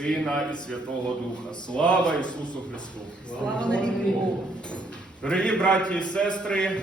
Сина і Святого Духа. Слава Ісусу Христу! Слава Богу. Дорогі браті і сестри,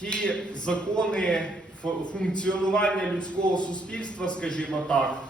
ті закони функціонування людського суспільства, скажімо так,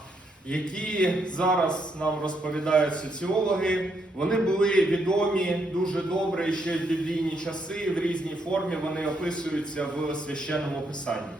які зараз нам розповідають соціологи, вони були відомі дуже добре ще в біблійні часи, в різній формі вони описуються в священному писанні.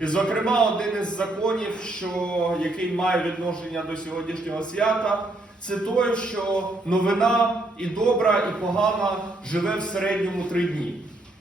І, зокрема, один із законів, що, який має відношення до сьогоднішнього свята, це той, що новина і добра, і погана живе в середньому три дні.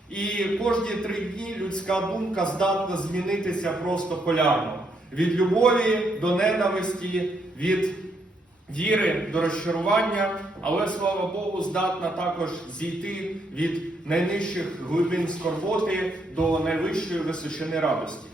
І кожні три дні людська думка здатна змінитися просто полярно. Від любові до ненависті, від віри до розчарування, але слава Богу, здатна також зійти від найнижчих глибин скорботи до найвищої височини радості.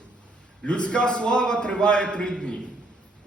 Людська слава триває три дні.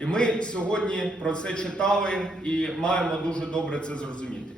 І ми сьогодні про це читали і маємо дуже добре це зрозуміти.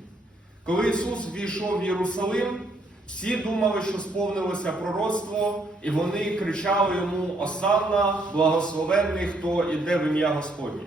Коли Ісус війшов в Єрусалим, всі думали, що сповнилося пророцтво, і вони кричали йому Осанна, благословенний, хто іде в ім'я Господнє.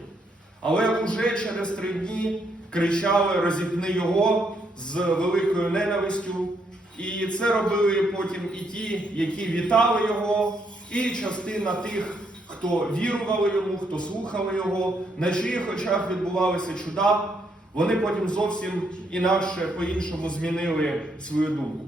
Але уже через три дні кричали розіпни його з великою ненавистю. І це робили потім і ті, які вітали його, і частина тих, хто вірували йому, хто слухали його, на чиїх очах відбувалися чуда, вони потім зовсім інакше по-іншому змінили свою думку.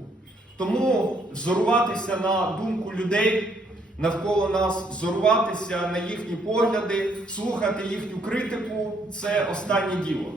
Тому зоруватися на думку людей навколо нас, зоруватися на їхні погляди, слухати їхню критику це останнє діло.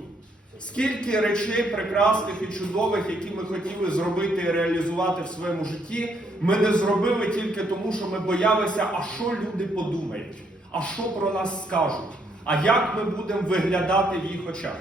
Скільки речей прекрасних і чудових, які ми хотіли зробити і реалізувати в своєму житті, ми не зробили тільки тому, що ми боялися, а що люди подумають, а що про нас скажуть, а як ми будемо виглядати в їх очах.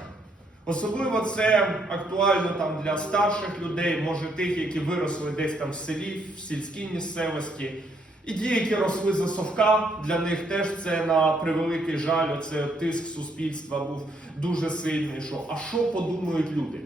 Особливо це актуально там для старших людей, може тих, які виросли десь там в селі, в сільській місцевості. І ті, які росли за совка, для них теж це на превеликий жаль, оце тиск суспільства був дуже сильний. Що а що подумають люди?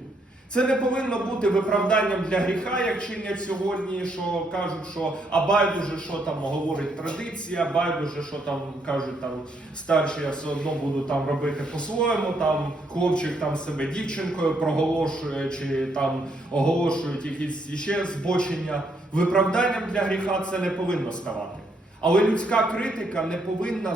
Це не повинно бути виправданням для гріха, як чинять сьогодні, що кажуть, що а байдуже, що там говорить традиція, байдуже, що там кажуть там старші, я все одно буду там робити по-своєму. Там хлопчик там себе дівчинкою проголошує, чи там оголошують якісь ще збочення. Виправданням для гріха це не повинно ставати. Але людська критика не повинна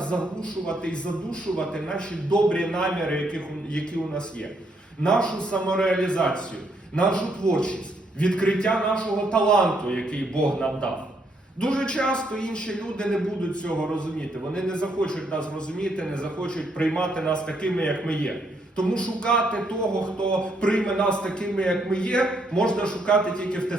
заглушувати і задушувати наші добрі наміри, які у нас є, нашу самореалізацію, нашу творчість, відкриття нашого таланту, який Бог нам дав. Дуже часто інші люди не будуть цього розуміти. Вони не захочуть нас розуміти, не захочуть приймати нас такими, як ми є. Тому шукати того, хто прийме нас такими, як ми є, можна шукати тільки в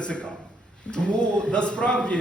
ТЦК. Тому насправді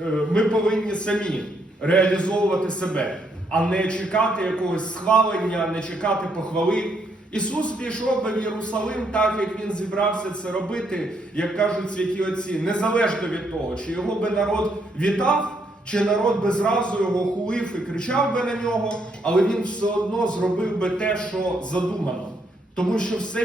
е, ми повинні самі реалізовувати себе, а не чекати якогось схвалення, не чекати похвали. Ісус пішов би в Єрусалим так, як він зібрався це робити, як кажуть святі отці, незалежно від того, чи його би народ вітав, чи народ би зразу його хулив і кричав би на нього, але він все одно зробив би те, що задумано. Тому що все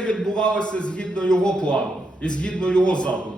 відбувалося згідно його плану і згідно його задуму.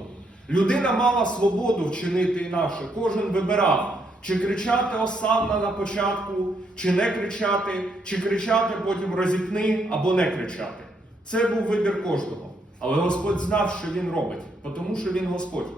Людина мала свободу вчинити інакше. Кожен вибирав, чи кричати осанна на початку, чи не кричати, чи кричати потім розіпни або не кричати. Це був вибір кожного. Але Господь знав, що він робить, тому що він Господь.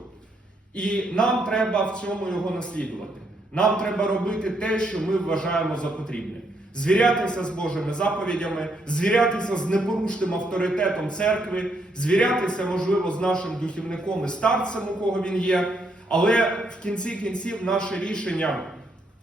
І нам треба в цьому його наслідувати. Нам треба робити те, що ми вважаємо за потрібне. Звірятися з Божими заповідями, звірятися з непорушним авторитетом церкви, звірятися, можливо, з нашим духівником і старцем, у кого він є. Але в кінці кінців наше рішення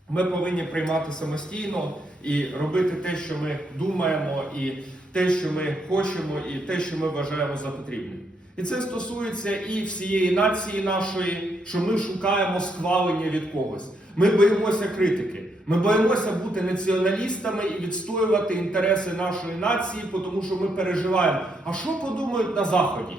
ми повинні приймати самостійно і робити те, що ми думаємо, і те, що ми хочемо, і те, що ми вважаємо за потрібне. І це стосується і всієї нації нашої, що ми шукаємо схвалення від когось. Ми боїмося критики. Ми боїмося бути націоналістами і відстоювати інтереси нашої нації, тому що ми переживаємо, а що подумають на Заході?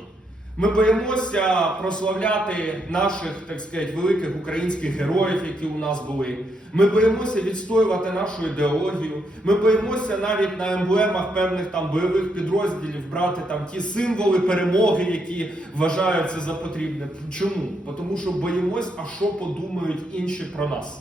Ми боїмося прославляти наших, так сказати, великих українських героїв, які у нас були. Ми боїмося відстоювати нашу ідеологію. Ми боїмося навіть на емблемах певних там бойових підрозділів брати там ті символи перемоги, які вважаються за потрібне. Чому? Тому що боїмось, а що подумають інші про нас.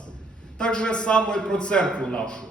Так же само і про церкву нашу.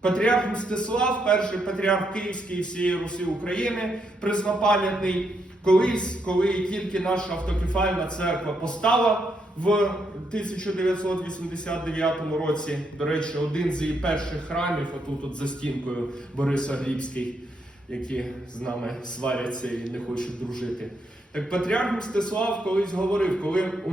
Патріарх Мстислав, перший патріарх Київський всієї Русі України, преснопам'ятний, колись, коли тільки наша автокефальна церква постала в 1989 році, до речі, один з її перших храмів, отут от за стінкою Бориса Глібський, які з нами сваряться і не хочуть дружити. Так патріарх Мстислав колись говорив, коли у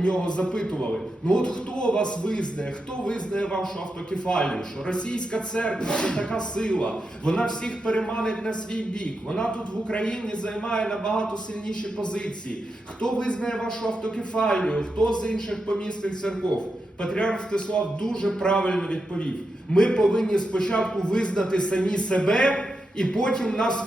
нього запитували: ну от хто вас визнає, хто визнає вашу автокефалію? Що російська церква це така сила, вона всіх переманить на свій бік. Вона тут в Україні займає набагато сильніші позиції. Хто визнає вашу автокефалію? Хто з інших помісних церков? Патріарх Мстислав дуже правильно відповів: ми повинні спочатку визнати самі себе, і потім нас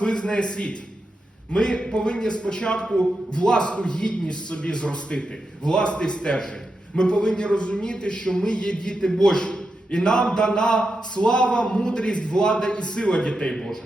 визнає світ. Ми повинні спочатку власну гідність собі зростити, власний стержень. Ми повинні розуміти, що ми є діти Божі, і нам дана слава, мудрість, влада і сила дітей Божих.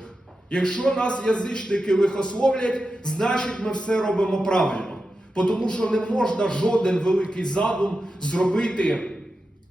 Якщо нас язичники лихословлять, значить ми все робимо правильно. Тому що не можна жоден великий задум зробити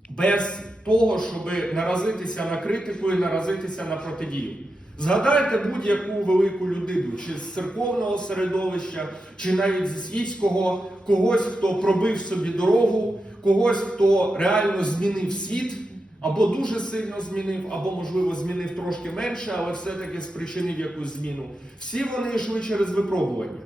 без того, щоб наразитися на критику і наразитися на протидію. Згадайте будь-яку велику людину, чи з церковного середовища, чи навіть зі світського, когось, хто пробив собі дорогу, когось, хто реально змінив світ, або дуже сильно змінив, або, можливо, змінив трошки менше, але все-таки спричинив якусь зміну. Всі вони йшли через випробування.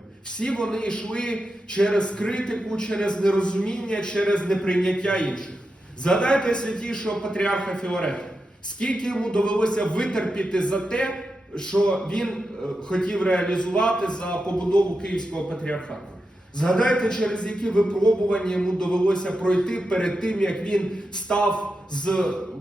Всі вони йшли через критику, через нерозуміння, через неприйняття інших. Згадайте святішого патріарха Філарета. Скільки йому довелося витерпіти за те, що він е, хотів реалізувати за побудову Київського патріархату. Згадайте, через які випробування йому довелося пройти перед тим, як він став з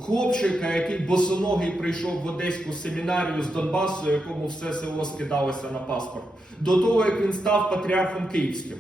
хлопчика, який босоногий прийшов в Одеську семінарію з Донбасу, якому все село скидалося на паспорт, до того, як він став патріархом Київським.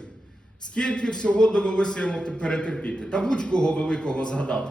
Скільки всього довелося йому перетерпіти? Та будь-кого великого згадати.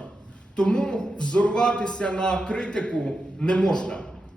Тому взорватися на критику не можна.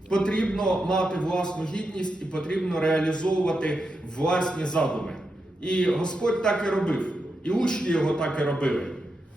Потрібно мати власну гідність і потрібно реалізовувати власні задуми. І Господь так і робив, і учні його так і робили.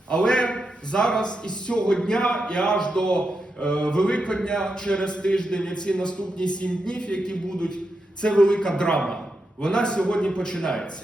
Але зараз із цього дня і аж до е, Великодня через тиждень, ці наступні сім днів, які будуть, це велика драма. Вона сьогодні починається.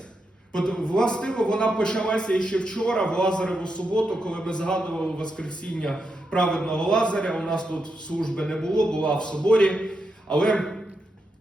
Властиво, вона почалася ще вчора, в Лазареву суботу, коли ми згадували Воскресіння праведного Лазаря. У нас тут служби не було, була в соборі. Але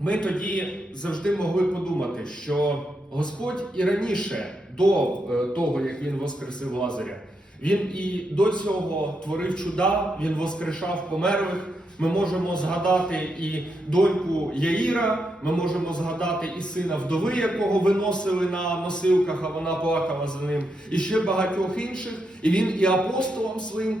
ми тоді завжди могли подумати, що Господь і раніше, до е, того, як він воскресив Лазаря, він і до цього творив чуда, він воскрешав померлих. Ми можемо згадати і доньку Яїра, ми можемо згадати і сина вдови, якого виносили на носилках, а вона плакала за ним, і ще багатьох інших. І він і апостолам своїм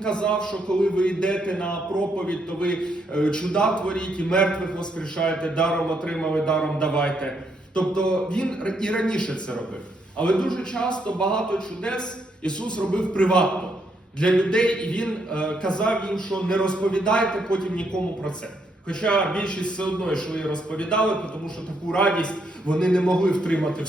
казав, що коли ви йдете на проповідь, то ви е, чуда творіть і мертвих воскрешаєте, даром отримали, даром давайте. Тобто він і раніше це робив. Але дуже часто багато чудес Ісус робив приватно для людей, і він е, казав їм, що не розповідайте потім нікому про це. Хоча більшість все одно йшли і розповідали, тому що таку радість вони не могли втримати в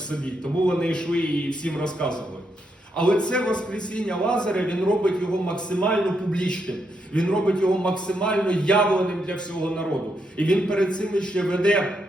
собі, тому вони йшли і всім розказували. Але це Воскресіння Лазаря він робить його максимально публічним, він робить його максимально явленим для всього народу. І він перед цим ще веде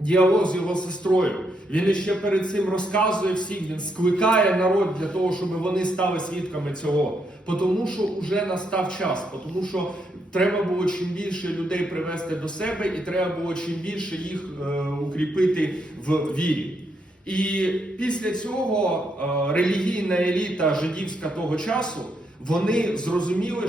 діалог з його сестрою. Він ще перед цим розказує всім, він скликає народ для того, щоб вони стали свідками цього. Тому що вже настав час, тому що треба було чим більше людей привести до себе, і треба було чим більше їх е, укріпити в вірі. І після цього е, релігійна еліта жидівська того часу вони зрозуміли,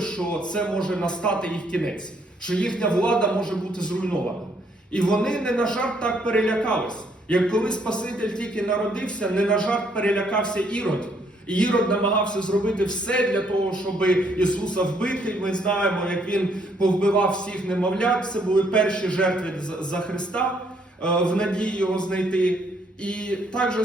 що це може настати їх кінець, що їхня влада може бути зруйнована. І вони не на жарт так перелякались. Як коли Спаситель тільки народився, не на жарт перелякався Ірод. І Ірод намагався зробити все для того, щоб Ісуса вбити. Ми знаємо, як він повбивав всіх немовлят. Це були перші жертви за Христа е, в надії його знайти. І так же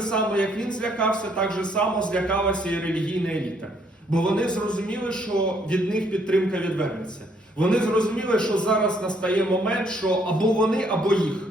само, як він злякався, так же само злякалася і релігійна еліта. Бо вони зрозуміли, що від них підтримка відвернеться. Вони зрозуміли, що зараз настає момент, що або вони, або їх.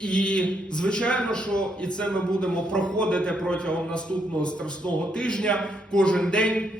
І, звичайно, що і це ми будемо проходити протягом наступного страсного тижня кожен день,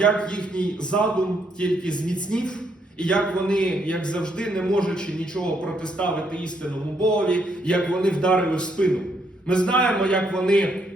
як їхній задум тільки зміцнів, І як вони, як завжди, не можучи нічого протиставити істинному Богові, як вони вдарили в спину. Ми знаємо, як вони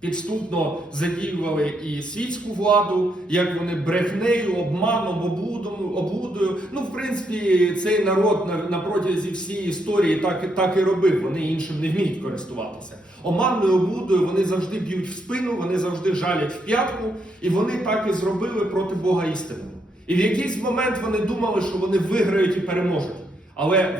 підступно задіювали і світську владу, як вони брехнею, обманом, облудом, облудою. Ну, в принципі, цей народ на, на протязі всієї історії так, так і робив. Вони іншим не вміють користуватися. Оманною облудою вони завжди б'ють в спину, вони завжди жалять в п'ятку, і вони так і зробили проти Бога істинного. І в якийсь момент вони думали, що вони виграють і переможуть. Але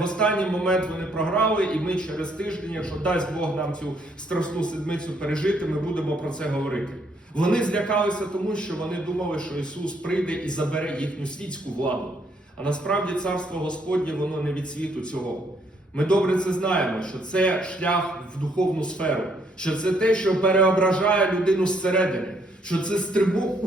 в останній момент вони програли, і ми через тиждень, якщо дасть Бог нам цю страсну седмицю пережити, ми будемо про це говорити. Вони злякалися тому, що вони думали, що Ісус прийде і забере їхню світську владу. А насправді царство Господнє воно не від світу цього. Ми добре це знаємо, що це шлях в духовну сферу, що це те, що переображає людину зсередини, що це стрибок у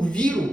віру,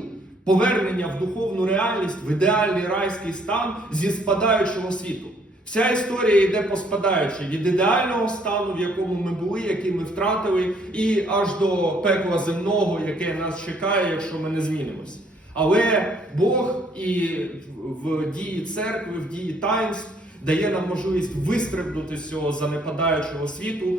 повернення в духовну реальність, в ідеальний райський стан зі спадаючого світу. Вся історія йде по спадаючи від ідеального стану, в якому ми були, який ми втратили, і аж до пекла земного, яке нас чекає, якщо ми не змінимось. Але Бог і в дії церкви, в дії таїнств дає нам можливість вистрибнути з цього занепадаючого світу,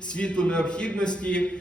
світу необхідності,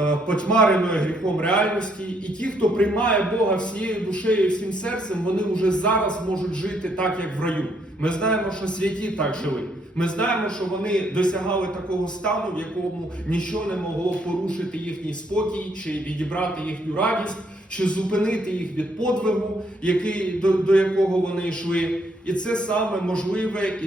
е, потьмареної гріхом реальності. І ті, хто приймає Бога всією душею і всім серцем, вони вже зараз можуть жити так, як в раю. Ми знаємо, що святі так жили. Ми знаємо, що вони досягали такого стану, в якому нічого не могло порушити їхній спокій, чи відібрати їхню радість, чи зупинити їх від подвигу, який, до, до якого вони йшли. І це саме можливе і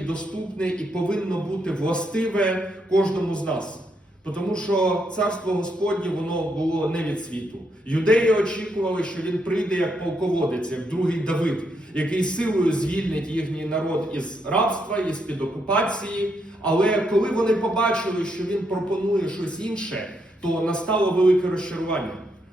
доступне, і повинно бути властиве кожному з нас. Тому що царство Господнє воно було не від світу. Юдеї очікували, що він прийде як полководець, як другий Давид, який силою звільнить їхній народ із рабства, із під окупації. Але коли вони побачили, що він пропонує щось інше, то настало велике розчарування.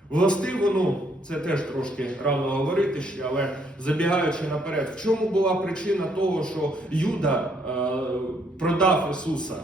Властиво, ну це теж трошки рано говорити ще, але забігаючи наперед, в чому була причина того, що Юда е, продав Ісуса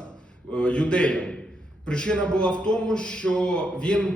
е, юдеям? Причина була в тому, що він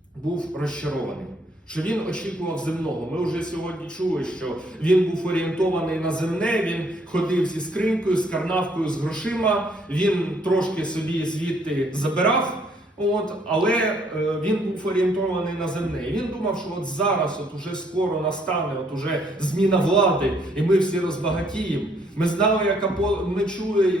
був розчарований, що він очікував земного. Ми вже сьогодні чули, що він був орієнтований на земне, він ходив зі скринькою, з карнавкою, з грошима, він трошки собі звідти забирав. От, але е, він був орієнтований на земне. І він думав, що от зараз, от уже скоро настане, от уже зміна влади, і ми всі розбагатіємо. Ми знали, як апо... ми чули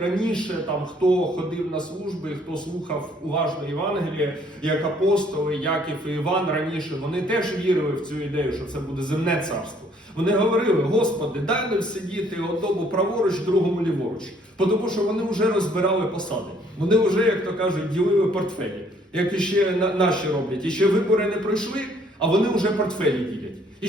раніше, там хто ходив на служби, хто слухав уважно Євангеліє, як апостоли, Яків і Іван раніше, вони теж вірили в цю ідею, що це буде земне царство. Вони говорили: Господи, дай нам сидіти одному праворуч, другому ліворуч. Тому що вони вже розбирали посади. Вони вже, як то кажуть, ділили портфелі, як і ще на- наші роблять. І ще вибори не пройшли, а вони вже портфелі ділять. І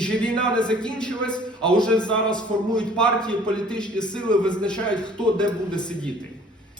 ще війна не закінчилась, а вже зараз формують партії, політичні сили, визначають, хто де буде сидіти.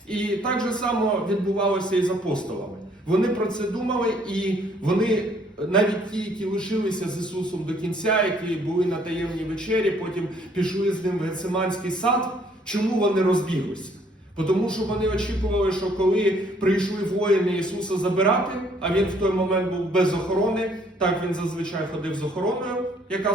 І так же само відбувалося і з апостолами. Вони про це думали, і вони, навіть ті, які лишилися з Ісусом до кінця, які були на таємній вечері, потім пішли з ним в Гециманський сад. Чому вони розбіглися? Тому що вони очікували, що коли прийшли воїни Ісуса забирати, а він в той момент був без охорони, так він зазвичай ходив з охороною, яка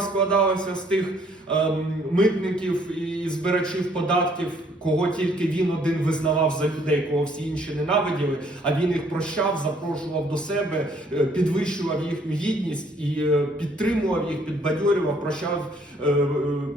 складалася з тих ем, митників і збирачів податків, кого тільки він один визнавав за людей, кого всі інші ненавиділи, а він їх прощав, запрошував до себе, е, підвищував їхню гідність і е, підтримував їх, підбадьорював, прощав, е,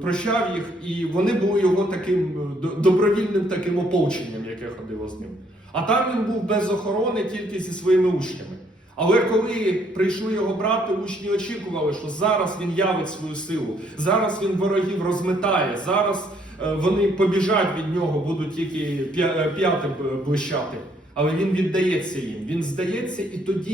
прощав їх, і вони були його таким добровільним таким ополченням, яке ходило з ним. А там він був без охорони тільки зі своїми учнями. Але коли прийшли його брати, учні очікували, що зараз він явить свою силу, зараз він ворогів розметає, зараз вони побіжать від нього, будуть тільки е, п'яти блищати. Але він віддається їм. Він здається, і тоді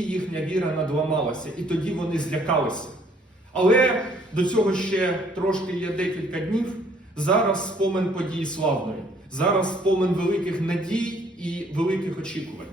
їхня віра надламалася, і тоді вони злякалися. Але до цього ще трошки є декілька днів. Зараз спомин події славної, зараз спомин великих надій і великих очікувань.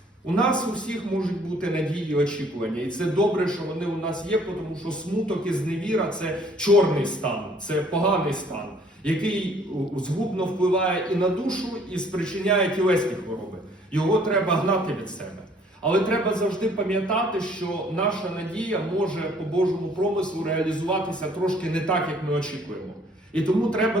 У нас у всіх можуть бути надії і очікування, і це добре, що вони у нас є, тому що смуток і зневіра це чорний стан, це поганий стан, який згубно впливає і на душу, і спричиняє тілесні хвороби. Його треба гнати від себе. Але треба завжди пам'ятати, що наша надія може по Божому промислу реалізуватися трошки не так, як ми очікуємо. І тому треба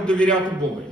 довіряти Богу.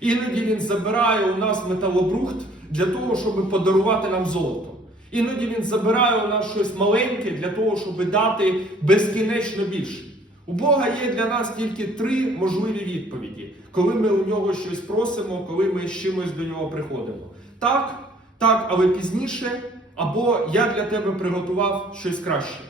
Іноді він забирає у нас металобрухт для того, щоб подарувати нам золото. Іноді він забирає у нас щось маленьке для того, щоб дати безкінечно більше. У Бога є для нас тільки три можливі відповіді, коли ми у нього щось просимо, коли ми з чимось до нього приходимо. Так, так, але пізніше, або я для тебе приготував щось краще.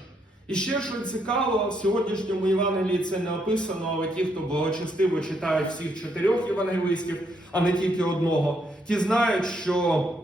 І ще що цікаво, в сьогоднішньому Євангелії це не описано, але ті, хто благочестиво читають всіх чотирьох євангелистів, а не тільки одного, ті знають, що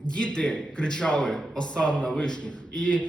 діти кричали Осанна вишніх. І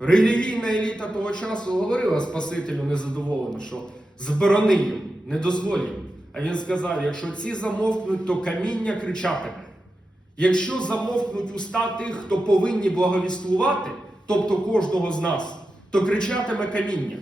релігійна еліта того часу говорила Спасителю незадоволено, що заборони їм, не дозволь їм. А він сказав: якщо ці замовкнуть, то каміння кричатиме. Якщо замовкнуть уста тих, хто повинні благовіствувати, тобто кожного з нас, то кричатиме каміння.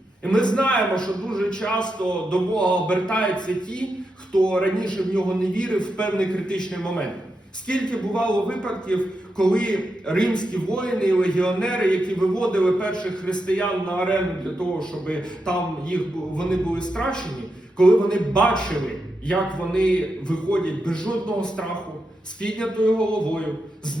І ми знаємо, що дуже часто до Бога обертаються ті, хто раніше в нього не вірив в певний критичний момент. Скільки бувало випадків, коли римські воїни і легіонери, які виводили перших християн на арену для того, щоб там їх вони були страшені, коли вони бачили, як вони виходять без жодного страху, з піднятою головою, з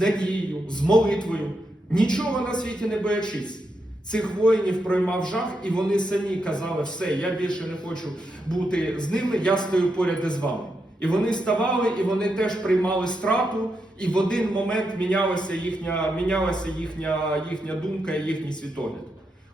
надією, з молитвою, нічого на світі не боячись. Цих воїнів проймав жах, і вони самі казали, все, я більше не хочу бути з ними, я стою поряд із вами. І вони ставали, і вони теж приймали страту, і в один момент мінялася їхня, мінялася їхня, їхня думка і їхній світогляд.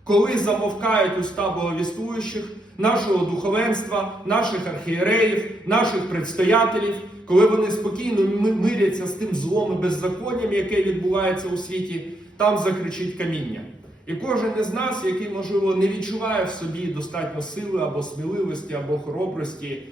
Коли замовкають уста благовістуючих, нашого духовенства, наших архієреїв, наших предстоятелів, коли вони спокійно миряться з тим злом і беззаконням, яке відбувається у світі, там закричить каміння. І кожен із нас, який, можливо, не відчуває в собі достатньо сили або сміливості, або хоробрості,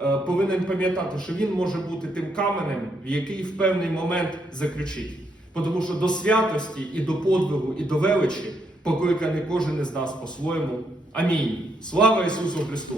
е, повинен пам'ятати, що він може бути тим каменем, в який в певний момент закричить. Тому що до святості і до подвигу, і до величі покликаний кожен із нас по-своєму. Амінь. Слава Ісусу Христу!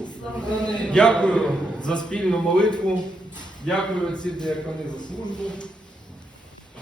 Дякую за спільну молитву. Дякую отці діакони за службу.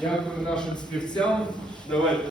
Дякую нашим співцям. Давайте.